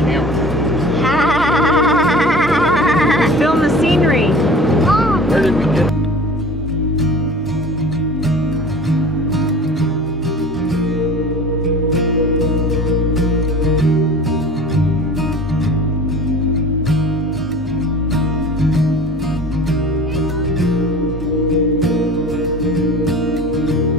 camera? Film the scenery. Where did we get